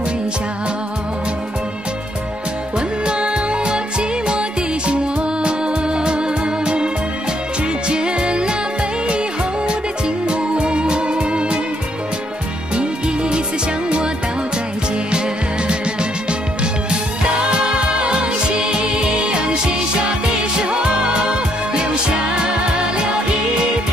微笑。